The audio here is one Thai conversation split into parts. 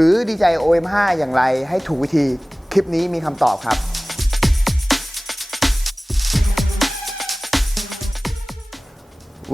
ถือ DJI OM5 อย่างไรให้ถูกวิธีคลิปนี้มีคำตอบครับ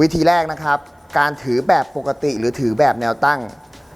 วิธีแรกนะครับ การถือแบบปกติหรือถือแบบแนวตั้ง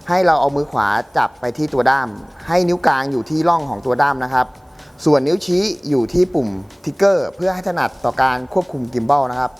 ให้เราเอามือขวาจับไปที่ตัวด้าม ให้นิ้วกลางอยู่ที่ร่องของตัวด้ามนะครับ ส่วนนิ้วชี้อยู่ที่ปุ่มทิกเกอร์ เพื่อให้ถนัดต่อการควบคุมกิมบอลนะครับ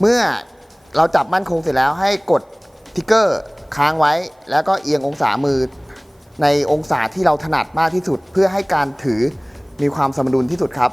เมื่อเราจับมั่นคงเสร็จแล้วให้กดทิกเกอร์ค้างไว้ แล้วก็เอียงองศามือ ในองศาที่เราถนัดมากที่สุด เพื่อให้การถือมีความสมดุลที่สุดครับ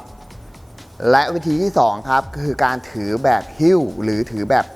และวิธีที่ 2 ครับ คือการถือแบบหิ้ว หรือถือแบบ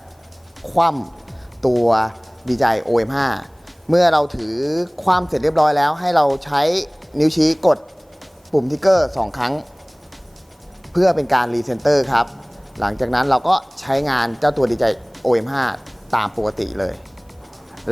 คว่ำตัว DJI OM5 เมื่อเราถือคว่ำเสร็จเรียบร้อยแล้ว ให้เราใช้นิ้วชี้กดปุ่มทิกเกอร์ 2 ครั้ง เพื่อเป็นการรีเซนเตอร์ครับ หลังจากนั้นเราก็ใช้งานเจ้าตัว DJI OM5 ตามปกติเลย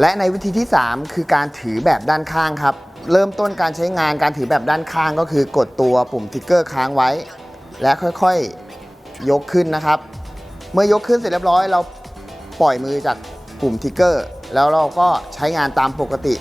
และในวิธีที่ 3 คือการถือแบบด้านข้างครับ เริ่มต้นการใช้งานการถือแบบด้านข้างก็คือกดตัวปุ่มทิกเกอร์ค้างไว้ และค่อยๆยกขึ้นนะครับ เมื่อยกขึ้นเสร็จเรียบร้อย เราปล่อยมือจากปุ่มทิกเกอร์ แล้วเราก็ใช้งานตามปกติ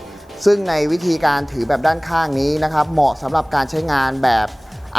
ซึ่งในวิธีการถือแบบด้านข้างนี้นะครับ เหมาะสำหรับการใช้งานแบบ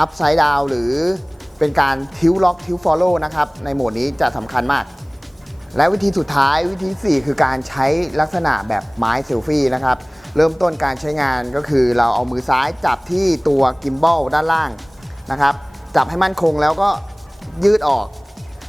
upside down หรือเป็นการทิวล็อกทิวฟอลโล่นะครับ ในโหมดนี้จะสำคัญมาก และวิธีสุดท้ายวิธีที่สี่คือการใช้ลักษณะแบบไม้เซลฟี่นะครับ เริ่มต้นการใช้งานก็คือเราเอามือซ้ายจับที่ตัวกิมบอลด้านล่างนะครับ จับให้มั่นคงแล้วก็ยืดออก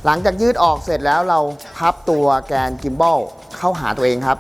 หลังจากยืดออกเสร็จแล้วเราพับตัวแกนกิมบอลเข้าหาตัวเองครับ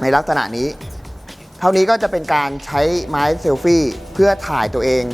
ในลักษณะนี้ เท่านี้ก็จะเป็นการใช้ไม้เซลฟี่เพื่อถ่ายตัวเอง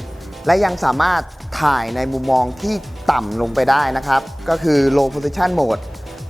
และยังสามารถถ่ายในมุมมองที่ต่ำลงไปได้นะครับ ก็คือ low position mode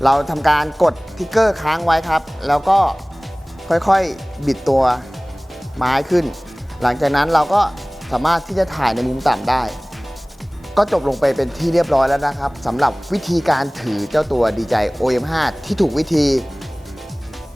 เราทำการกดทิกเกอร์ค้างไว้ครับ แล้วก็ค่อยๆบิดตัวไม้ขึ้น หลังจากนั้นเราก็สามารถที่จะถ่ายในมุมต่ำได้ ก็จบลงไปเป็นที่เรียบร้อยแล้วนะครับสำหรับวิธีการถือเจ้าตัว DJI OM5 ที่ถูกวิธี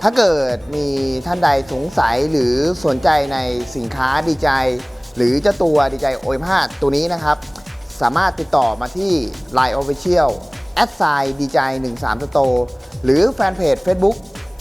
ถ้าเกิดมีท่านใดสงสัยหรือสนใจในสินค้า DJI หรือเจ้าตัว DJI OM5 ตัวนี้นะครับ สามารถติดต่อมาที่ Line Official แอดไซด์ดีใจ1 3สโตหรือแฟนเพจ Facebook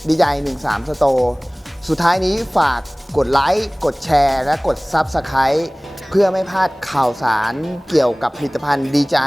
ดีใจ1 3สโตสุดท้ายนี้ฝากกดไลค์กดแชร์ และกด Subscribe เพื่อไม่พลาดข่าวสารเกี่ยวกับผลิตภัณฑ์ดีใจ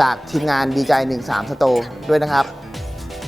จากทีมงานดีใจ1 3สโตด้วยนะครับ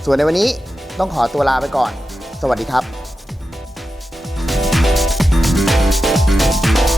ส่วนในวันนี้ต้องขอตัวลาไปก่อน สวัสดีครับ